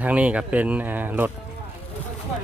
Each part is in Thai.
ทางนี้ก็เป็นรถ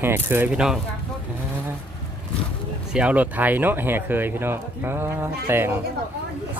แห่เคยพี่น้องอ่าสีเอารถไทยเนาะแห่เคยพี่น้องก็แต่ง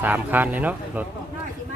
สามคันเลยเนาะรถ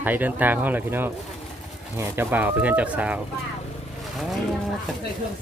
ไทยเดินตามเขาเลยพี่น้องแห่เจ้าบ่าวไปเพื่อนเจ้าสาว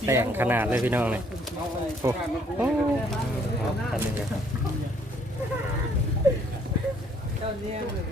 แต่งขนาดเลยพี่น้องเลยโอ้โอ้คันนึงครั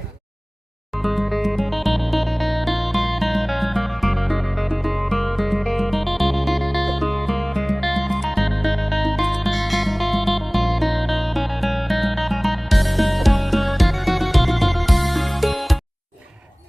บ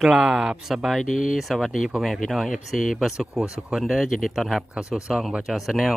กราบสบายดีสวัสดีพ่อแม่พี่น้อง FC เบิร์สุขูสุขคนเด้อยินดีต้อนรับเข้าสู่ซ่องบอจอสแนล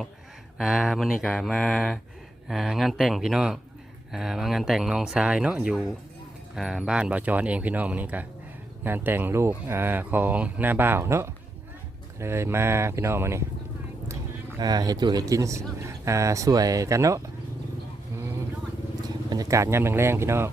อ่ามื้อนี้ก็มาอ่างานแต่งพี่น้องอ่ามางานแต่งน้องชายเนาะอยู่อ่าบ้านบอจอนเองพี่น้องมื้อนี้ก็งานแต่งลูกอ่าของหน้าบ่าวเนาะเลยมาพี่น้องมื้อนี้อ่าเฮ็ดอยู่เฮ็ดกินอ่าสวยกันเนาะบรรยากาศยามแรงๆพี่น้อง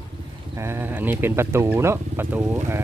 อ่าอันนี้เป็นประตูเนาะประตูอ่า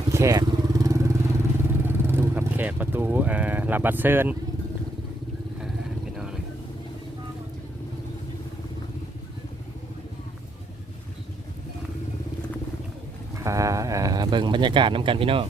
ขับแขกประตูขับแขกประตูอ่าลาบัตเซินอ่าพี่น้องเลยพาอ่าเบิ่งบรรยากาศน้ำกันพี่น้อง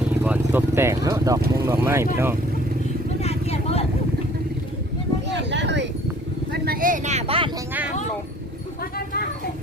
นี่บอนตบแต่งเนาะดอกมงดอกไม้พี่น้องเอ็นเลยมันมาเอ้หน้าบ้านให้งามลง อ่า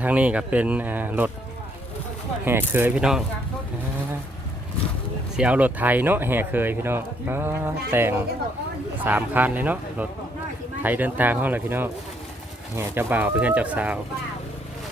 ทางนี้ก็เป็นอ่ารถแห่เคยพี่น้องอ่าสีเอารถไทยเนาะแห่เคยพี่น้องก็แต่งสามคันเลยเนาะรถไทยเดินตามเขาเลยพี่น้องแห่เจ้าบ่าวไปเพื่อนเจ้าสาว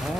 อ่า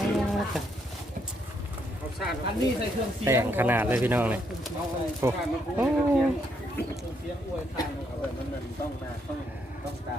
อันนี้ใส่เครื่องเสียแต่งงขนาดเลยพี่น้องเลยเอาไว้โอ้การมันโอ้เสียงเสียงอวยทางเอาไว้มันต้องมาต้องต้องกา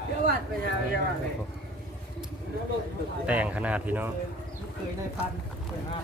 แต่งขนาดพี่น้องเคยในพันเคยมคัน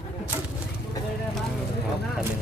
เอาคันหนึง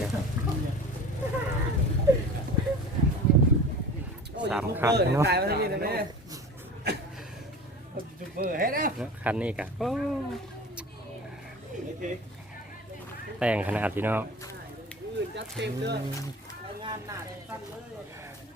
สามคันเนาะนี่นะแม่จุดเบอร์ให้นะเนาะคันนี้กะแต่งขนาดพี่น้องอ่ายงานหนาสั้นเลย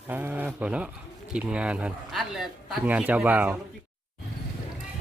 อ่าโหเนาะทีมงานท่านทีมงานเจ้าบ่าว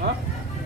ฮะ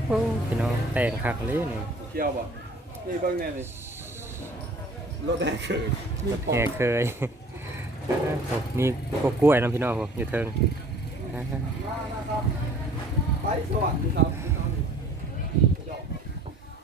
โอ้พี่น้องแต่งคักเลยนี่เที่ยวบ่นี่เบิ่งแน่นี่รถแดงเคยมีปอแห่งเคยโอ้มีกกล้วยนะพี่น้องผมอยู่เทิงอ่าไปสวัสดีครับ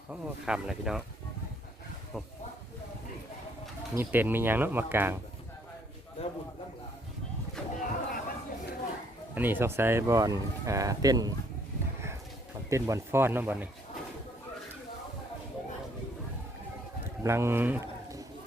โอ้คำเลยพี่น้องโอ้มีเต็นท์มีหยังเนาะมากลาง อันนี้สงสัยบอลอ่าเต้นบอล เต้นบอลฟ้อนเนาะบอลนี่กำลัง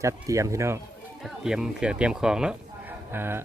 จัดเตรียมพี่น้องจัดเตรียมเครื่องเตรียมของเนาะอ่า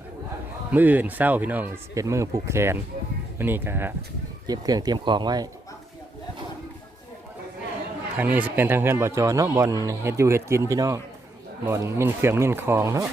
มืออื่นเศร้าพี่น้องเป็นมือผูกแขนวันนี้ก็เตรียเครื่องเตรียมของไว้ทางนี้สิเป็นทางเฮือนบ่อจอเนาะบอลเฮ็ดอยู่เฮ็ดกินพี่น้องบอลมินเครื่องมินของเนาะ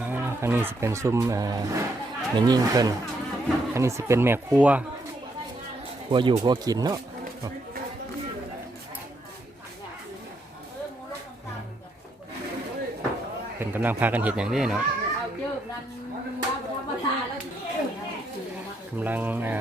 อ่าทางนี้สิเป็นซุ้มอ่าแม่ยิ่งเพิ่นทางนี้สิเป็นแม่ครัว ครัวอยู่ครัวกินเนาะเป็นกำลังพากันเห็ดอย่างนี้เนาะกำลังอ่า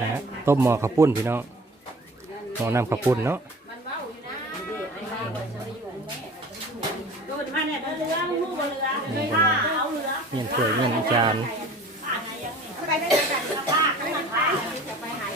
หาต้มหม้อข้าวปุ้นพี่น้องหม้อน้ำข้าวปุ้นเนาะเนี่ยเถื่อเรือเงี้ยถ้วยเงี้ยจาน ไปได้กันผ้าข้างหลังผ้าจะไปหาย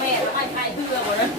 แม่ไปไปเรือหมดเลย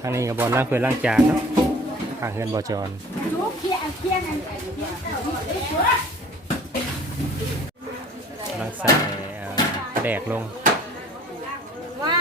ทางนี้กับบอลล้างถ้วยล้างจานเนาะทางเฮือนบอจอนลูกเคี้ยเคี้ยนั่นกำลังใส่อ่าแดกลงว่า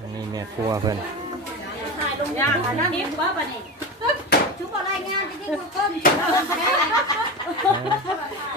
อันนี้แม่ครัวเพิ่นถ่ายลงยางนั่นนี่ว่าปะนี่ชุบอะไรงานจะยิ่งก้ม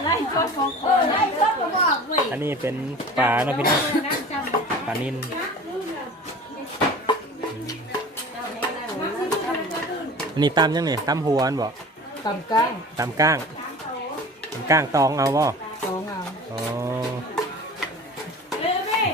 ไล่ชดของคนไล่ชดก็บอกเว้ยอันนี้เป็นปลาเนาะพี่น้องปลานินอันนี้ตามยังไงตามหัวอันบ่ตำก้างตามก้างตามก้างตองเอาบ่สองเอาอ๋อเร็วพี่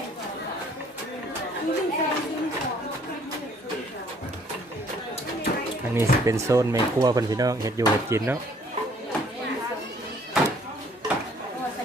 อันนี้สิเป็นโซนแม่ครัวเพิ่นพี่น้องเฮ็ดอยู่เฮ็ดกินเนาะ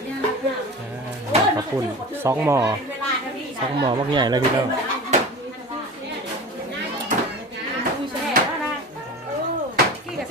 อ่าข้าวปุ้นสองหม้อสองหม้อมักใหญ่เลยพี่น้อง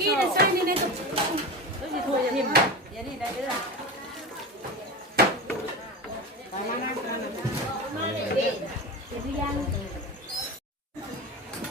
พี่จะใส่นี่ในตุ๊กตุ๊กจะถูกจะทิมเดี๋ยวนี้ได้เด้อ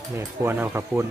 แม่ครัวเอาข้าวปุ้น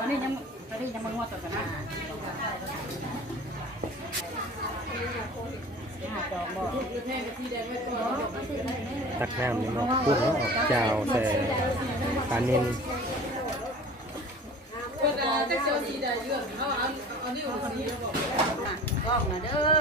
อันนี้ ยังอันนี้ยังมันงวดต่อกันนะตักน้ำนี่เนาะปุ้นเนาะออกเจ้าใส่ปลานินกล้องนะเด้อ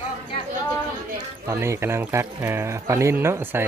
กล้องจ้าเออจะกี่เด็กตอนนี้กำลังตักอ่าปลานินเนาะใส่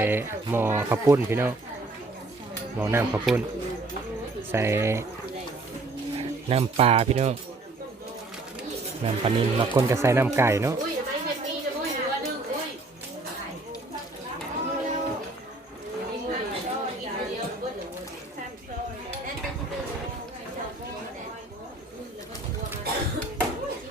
หม้อข้าวปุ้นพี่น้องหม้อน้ำข้าวปุ้น ใส่ น้ำปลาพี่น้องน้ำปลานินมางคนก็ใส่น้ำไก่เนาะ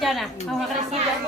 เจ้าน่ะเอาหักได้สิบแล้ว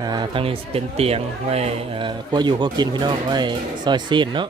อ่าทางนี้สิเป็นเตียงไว้เอ่อครัวอยู่ครัวกินพี่น้องไว้ซอยซีนเนาะ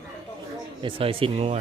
เป็นซอยซีนงัว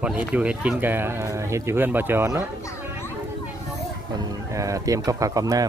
คนเฮ็ดอยู่เฮ็ดกินกับเฮ็ดอยู่เพื่อนบ่จอนเนาะคนเตรียมกับขาวกับน้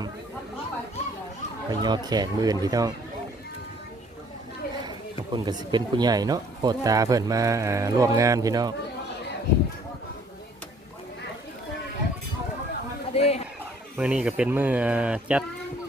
ำไปยอแขกมืออื่นพี่น้อง คนก็สิเป็นผู้ใหญ่เนาะโปรดตาเพิ่นมาอ่าร่วมงานพี่น้องมื่อนี้ก็เป็นมืออ่าจัด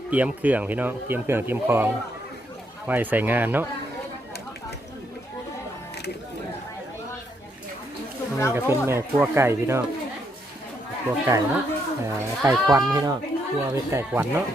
เตรียมเครื่องพี่น้องเตรียมเครื่องเตรียมของไว้ใส่งานเนาะนี่ก็เป็นแม่ครัวไก่พี่น้องครัวไก่เนาะอ่าไก่ควันพี่น้องครัวเป็นไก่ควันเนาะ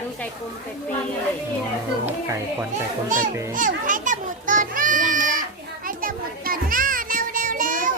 วันไก่กลมไก่เปอ๋อไก่ควันไก่คนไก่เปรเร็วใช้ตะหมุดตอนหน้าใช้ตะหมุดตอนหน้าเร็วเร็วเร็ว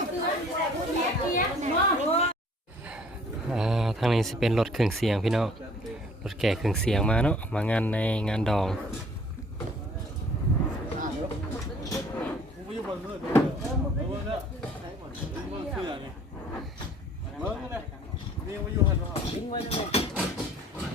อ่าทางนี้สิเป็นรถเครื่องเสียงพี่น้องรถแก่เครื่องเสียงมาเนาะมางานในงานดอง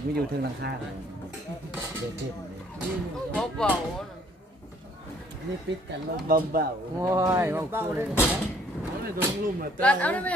ไม่อยู่ถึงหลังคาเลยเด็กที่นี่ปิดกันลมเบาๆโอ้ยเบาเลยรัดเอาได้ไหม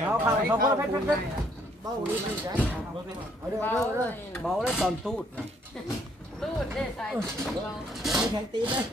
เขาเขาเขาเขาเขาเบาลิ้นนี่จ้ะเอาเด้อเอาเด้อเบาแล้วตอนตูดนะตูดได้ใส่ไม่แข็งตีเลย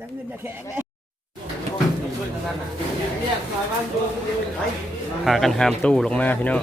ยังเงินจะแข็งเลยพากันหามตู้ลงมาพี่น้อง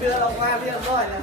เดือนออกมาเรียบร้อยนะ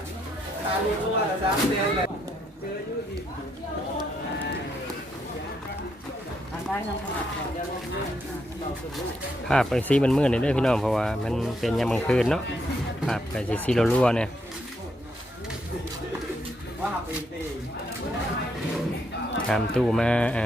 ตาลีก็ว่าสามเดือนเลยเจอยุ่ดีภาพไปซีมันมืดเลยด้อพี่น้องเพราะว่ามันเป็นยามกลางคืนเนาะภาพไปซีซีรัวๆเนี่ยหามตู้มาอ่า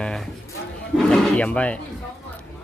จัดเตรียมไว้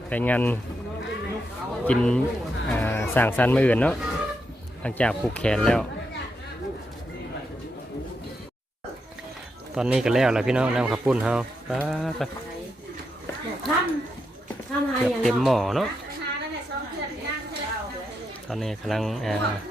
ไปงานกิน สั่งสรรค์มืออื่นเนาะหลังจากผูกแขนแล้ว ตอนนี้ก็แล้วแหละพี่น้องน้ำขับปุ้นเฮาไปปเกือบเต็มหม้อเนาะตอนนี้กำลัง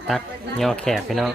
ตักย่อแขกพี่น้อง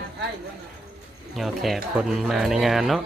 ย่อแขกคนมาในงานเนาะ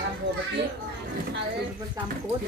ตามโหปฏิเป็นตามโคตร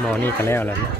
หมอนี่ก็แล้วแล้วเนี่ย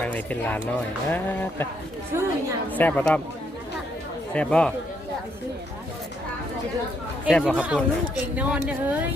ข้างในเป็นลานน้อยอ่าแต่แซ่บป่ะต้อมแซ่บบ่แซ่บบ่ครับคุณลูกเองนอนเด้อเฮ้ย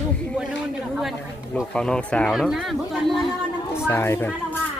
ลูกหัวนอนอยู่เพื่อนลูกของน้องสาวเนาะน้ำเมื่อก่อนเมื่อนอนน้ำทรายเพิ่น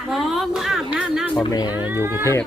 บ่เมื่ออาบน้ำน้ำพ่อแม่อยู่กรุงเทพ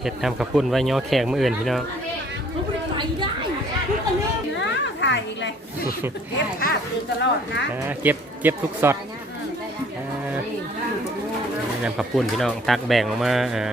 เฮ็ดทำข้าวปุ้นไว้ย่อแขกมื้ออื่นพี่น้องไปได้ทุกคนเลยนะถ่ายอีกเลย เก็บภาพอยู่ตลอดนะอ่าเก็บเก็บทุกสอดอ่านำข้าวปุ้นพี่น้องตักแบ่งออกมาอ่า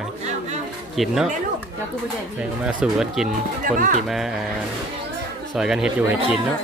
กินเนาะเราคือผู้ใหญ่แบ่งออกมาสู่กันกินคนที่มาอ่าซอยกันเฮ็ดอยู่เฮ็ดกินเนาะ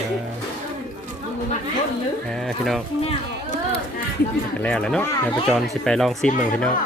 อ่าอ่าพี่น้องกันแล้วแหล้วเนาะนายประจรสิไปลองซิมเมืองพี่น้อง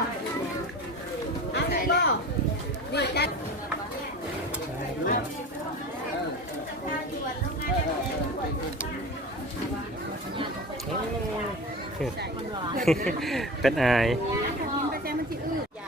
เป็นอาย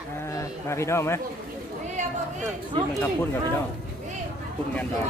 อ่ามาพี่น้องไหมซิมเมืองขับปุ้นกับพี่น้องปุ้นงานดอง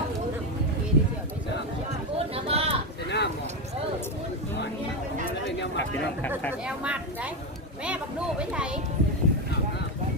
ครับพี่น้องครับครับแอวมัดได้แม่บักดูไปใช้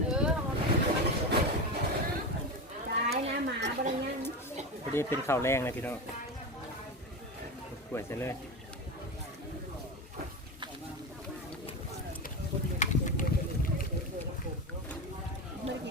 เออตายนะหมาบริยังพอดีเป็นข้าวแรงเลยพี่น้องกล้วยเสร็จเลย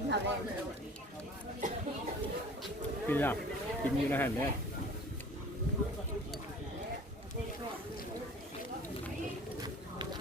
กินข้ากินหลับกินอยู่นะหันเลย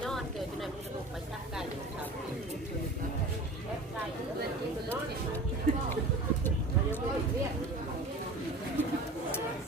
นอนเกิดจนไหนมันกระดูกไปชักไก่ครับ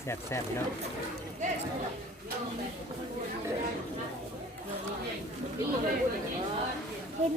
แซ่บแซ่บพี่น้อ ง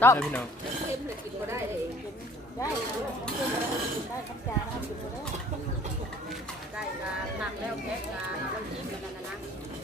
ได้พี่น้องไก่กาหักแล้วแพ็กกาเราจิ้มกันนะนะ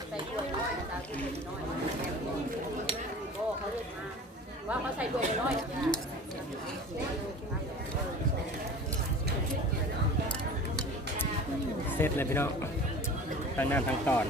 ใส่กล้วยน้อยนะจ๊ะกล้วยน้อยโอ้เขาเรียกมา ว่าเขาใส่กล้วยน้อยเสร็จเลยพี่น้องทั้งน้ำทั้งตอน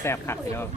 แซ่บขัดพี่น้อง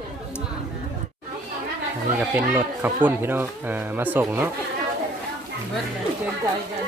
อันนี้ก็เป็นรถข้าวปุ้นพี่น้องอ่ามาส่งเนาะเกรงใจกัน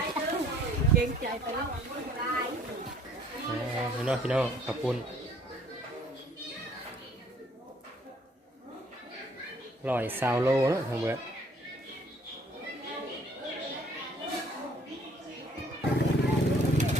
เกรงใจไปแล้วอ่าพี่น้องพี่น้องข้าวปุ้น ลอยซาวโลเนาะทางเบิด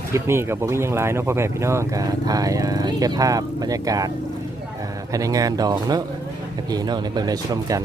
คลิปนี้กับบ่มียังหลายเนาะพ่อแม่พี่น้องก็ถ่ายอ่าเก็บภาพบรรยากาศภายในงานดอกเนาะพี่น้องในเบิ่งได้ชมกัน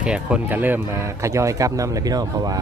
แขกคนก็เริ่มขยอยกับน้ำเลยพี่น้องเพราะว่า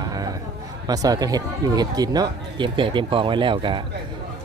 มาซอยกันเห็ดอยู่เห็ดกินเนาะเตรียมเครื่อเตรียมของไว้แล้วก็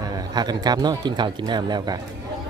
อ่าพากันกับเนาะกินข้าวกินน้ำแล้วก็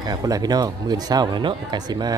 ก็คนหลายพี่น้องมื้อเช้าเลยเนาะก็สิมา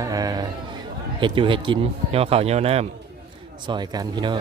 เห็ดอยู่เห็ดกินย่อข้าวย่อน้ำซอยกันพี่น้อง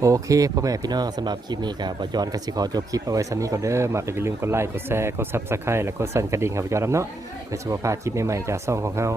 โอเคพ่อแม่พี่น้องสำหรับคลิปนี้กับปจอนกสิขอจบคลิปเอาไว้สักนี้ก่อนเด้อมากอย่าลืมกดไลค์กดแชร์กดซับสไครต์และกดสั่นกระดิ่งครับปจอนน้ำเนาะเพื่อสุขภาพคลิปใหม่ๆจากซ่องของเรา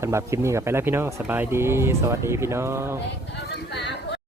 สำหรับคลิปนี้กับไปแล้วพี่น้องสบายดี สวัสดีพี่น้อง